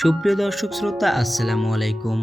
সুপ্রিয় দর্শক শ্রোতা, আসসালামু আলাইকুম।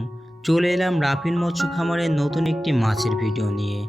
চলে এলাম রাফিন মৎস্য খামারের নতুন একটি মাছের ভিডিও নিয়ে।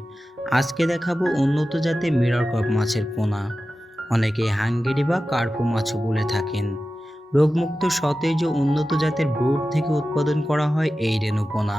আজকে দেখাবো উন্নত জাতের মিরর কপ মাছের পোনা। অনেকে হাঙ্গেরি বা কার্পো মাছও বলে থাকেন। রোগমুক্ত সতেজ ও উন্নত জাতের ব্রুড থেকে উৎপাদন করা হয় এই রেণুপোনা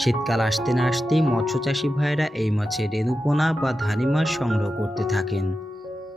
শীতকাল আসতে না আসতেই মৎস্য চাষি ভাইয়েরা এই মাছের রেণুপোনা বা ধানি মাছ সংগ্রহ করতে থাকেন।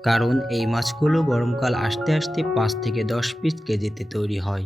কারণ এই মাছগুলো গরমকাল আসতে আসতে পাঁচ থেকে দশ পিস কেজিতে তৈরি হয়।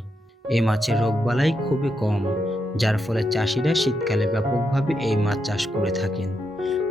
এই মাছের রোগবালাই খুবই কম, যার ফলে চাষিরা শীতকালে ব্যাপকভাবে এই মাছ চাষ করে থাকেন।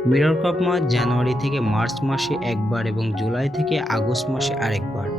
মিরর কাপ মাছ জানুয়ারি থেকে মার্চ মাসে একবার এবং জুলাই থেকে আগস্ট মাসে আরেকবার,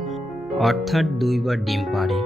অর্থাৎ দুইবার ডিম পাড়ে।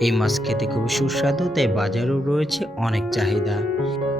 এই মাছ খেতে খুবই সুস্বাদু, তাই বাজারেও রয়েছে অনেক চাহিদা।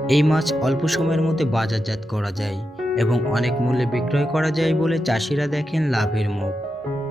এই মাছ অল্প সময়ের মধ্যে বাজারজাত করা যায় এবং অনেক মূল্যে বিক্রয় করা যায় বলে চাষিরা দেখেন লাভের মুখ।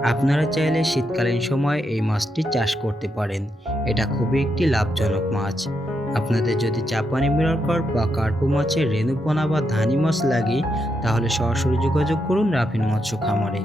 আপনারা চাইলে শীতকালীন সময়ে এই মাছটি চাষ করতে পারেন। এটা খুবই একটি লাভজনক মাছ। আপনাদের যদি জাপানি মিরর কার্প বা কার্পু মাছের রেণুপোনা বা ধানি মাছ লাগে, তাহলে সরাসরি যোগাযোগ করুন রাফিন মৎস্য খামারে।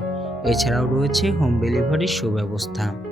এছাড়াও রয়েছে হোম ডেলিভারির সুব্যবস্থা।